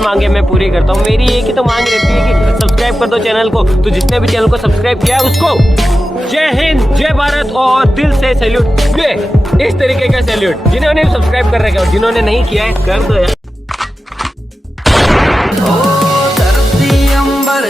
की मांगे मैं पूरी करता हूँ। मेरी एक ही तो मांग रहती है कि सब्सक्राइब कर दो चैनल को। तो जितने भी चैनल को सब्सक्राइब किया है उसको जय हिंद, जय भारत और दिल से सैल्यूट ये इस तरीके का सैल्यूट जिन्होंने सब्सक्राइब कर रखा है जिन्होंने नहीं किया है, कर दो यार।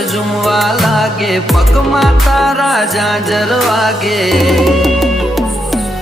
झुमवा लागे, पग माता राजा जलवागे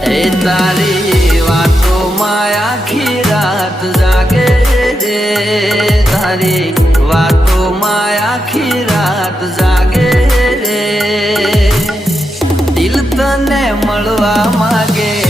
ए तारी वातो माया की रात जागे रे। રે વાતો માં આખી રાત જાગે રે. દિલ તને મળવા માગે.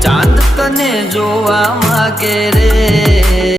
ચાંદ તને જોવા માગે રે.